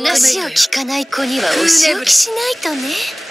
話を聞かない子にはお仕置きしないとね。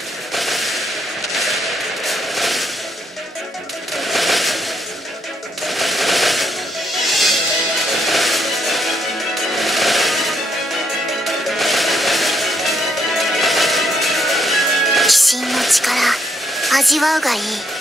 味わうがいい。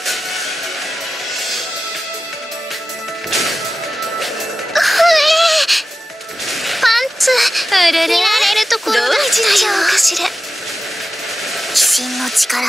あれれ見られるところだ。どうったよかしら鬼神の力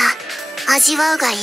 味わうがいい